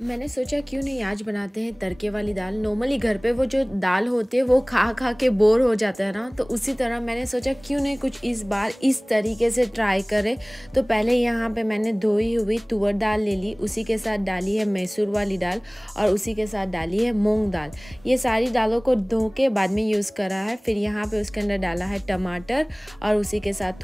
मैंने सोचा, क्यों नहीं आज बनाते हैं तड़के वाली दाल? नॉर्मली घर पे वो जो दाल होती है, वो खा खा के बोर हो जाता है ना? तो उसी तरह मैंने सोचा, क्यों नहीं कुछ इस बार इस तरीके से ट्राई करें? तो पहले यहाँ पे मैंने धोई हुई तुअर दाल ले ली, उसी के साथ डाली है मैसूर वाली दाल और उसी के साथ डाली है मूँग दाल। ये सारी दालों को धो के बाद में यूज़ करा है, फिर यहाँ पर उसके अंदर डाला है टमाटर और उसी के साथ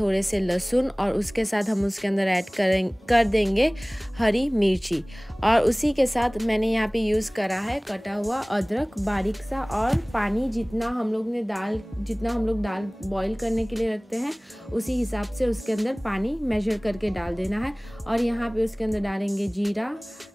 थोड़े से लहसुन और उसके साथ हम उसके अंदर ऐड करें, कर देंगे हरी मिर्ची। और उसी के साथ मैंने यहाँ पे यूज़ करा है, कटा हुआ अदरक, बारीक सा और पानी जितना हम लोग ने दाल, जितना हम लोग दाल बॉईल करने के लिए रखते हैं, उसी हिसाब से उसके अंदर पानी मेजर करके डाल देना है। और यहाँ पे उसके अंदर डालेंगे जीरा,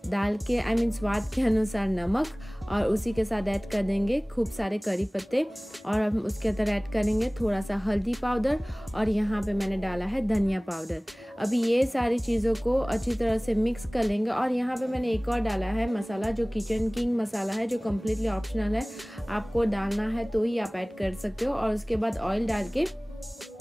दाल के आई मीन स्वाद के अनुसार नमक, और उसी के साथ ऐड कर देंगे खूब सारे करी पत्ते। और हम उसके अंदर ऐड करेंगे थोड़ा सा हल्दी पाउडर, और यहाँ पे मैंने डाला है धनिया पाउडर। अभी ये सारी चीज़ों को अच्छी तरह से मिक्स कर लेंगे। और यहाँ पे मैंने एक और डाला है, मसाला जो किचन किंग मसाला है, जो कम्प्लीटली ऑप्शनल है, आपको डालना है तो ही आप ऐड कर सकते हो और उसके बाद ऑयल डाल के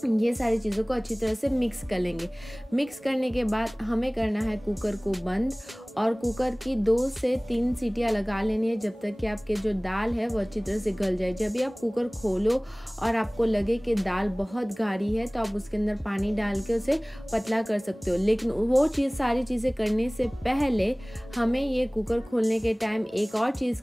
ये सारी चीज़ों को अच्छी तरह से मिक्स कर लेंगे। मिक्स करने के बाद हमें करना है कुकर को बंद और कुकर की दो से तीन सीटियाँ लगा लेनी है जब तक कि आपके जो दाल है वो अच्छी तरह से गल जाए। जब भी आप कुकर खोलो और आपको लगे कि दाल बहुत गाढ़ी है तो आप उसके अंदर पानी डाल के उसे पतला कर सकते हो। लेकिन वो चीज़ सारी चीज़ें करने से पहले हमें ये कुकर खोलने के टाइम एक और चीज़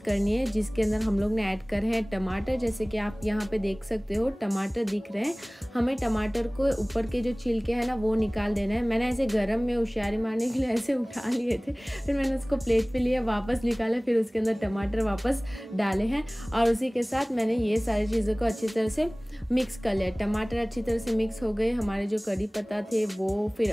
करनी है जिसके अंदर हम लोग ने ऐड करे हैं टमाटर। जैसे कि आप यहाँ पर देख सकते हो, टमाटर दिख रहे हैं। हमें टमाटर को ऊपर के जो छिलके हैं ना, वो निकाल देना है। मैंने ऐसे गर्म में होशियारी मारने के लिए ऐसे उठा लिए थे। फिर मैंने उसको प्लेट पे लिया, वापस निकाला, फिर उसके अंदर टमाटर वापस डाले हैं। और उसी के साथ मैंने ये सारी चीज़ों को अच्छी तरह से मिक्स कर लिया। टमाटर अच्छी तरह से मिक्स हो गए, हमारे जो कड़ी पत्ता थे, वो, फिर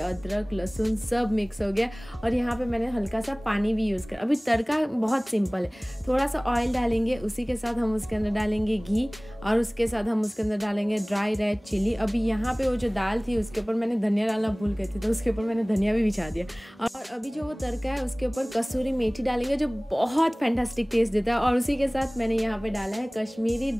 अदरक, लहसुन सब मिक्स हो गया। और यहाँ पे मैंने हल्का सा पानी भी यूज़ कर, अभी तड़का बहुत सिंपल है। थोड़ा सा ऑयल डालेंगे, उसी के साथ हम उसके अंदर डालेंगे घी। और उसके साथ हम उसके अंदर डालेंगे ड्राई रेड चिली अभी यहाँ पे वो जो दाल थी उसके ऊपर मैंने धनिया डालना भूल गई थी तो उसके ऊपर मैंने धनिया भी बिछा दिया. और अभी जो वो तड़का है उसके ऊपर कसूरी मेथी डालेंगे जो बहुत फैंटास्टिक टेस्ट देता है. और उसी के साथ मैंने यहाँ पर डाला है Kashmiri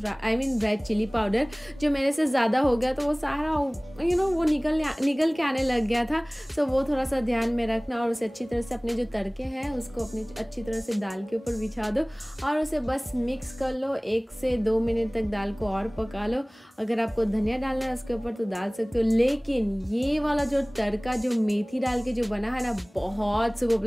I mean red chilli powder जो मेरे से ज़्यादा हो गया तो वो सारा यू you नो know, वो निकल निकल के आने लग गया था. सो वो थोड़ा सा ध्यान में रखना और उसे अच्छी तरह से अपने जो तड़के हैं उसको अपनी अच्छी तरह से दाल के ऊपर बिछा दो. और उसे बस मिक्स कर लो. एक से दो मिनट तक दाल को और पका लो। अगर आपको धनिया डालना है उसके ऊपर तो डाल सकते हो। लेकिन ये वाला जो तड़का, जो मेथी डाल के जो बना है ना, बहुत सुबह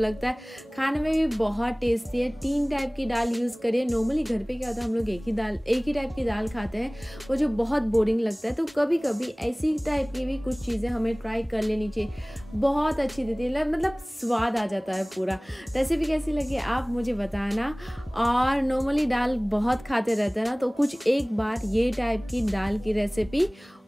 लगता है। खाने में भी बहुत टेस्टी है। तीन टाइप की दाल यूज़ करिए। नॉर्मली घर पे क्या होता है, हम लोग एक ही दाल, एक ही टाइप की दाल खाते हैं। वो जो बहुत बोरिंग लगता है। तो कभी कभी ऐसी टाइप की भी कुछ चीज़ें हमें ट्राई कर लेनी चाहिए। बहुत अच्छी देती है। मतलब स्वाद आ जाता है पूरा। रेसिपी कैसी लगी आप मुझे बताना। और नॉर्मली दाल बहुत खाते रहते हैं ना तो कुछ एक बार ये टाइप की दाल की रेसिपी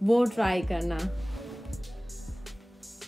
वो ट्राई करना।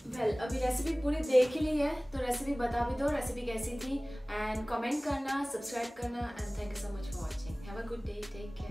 वेल well, अभी रेसिपी पूरी देख ही ली है तो रेसिपी बता भी दो रेसिपी कैसी थी एंड कमेंट करना सब्सक्राइब करना and thank you so much for watching have a good day take care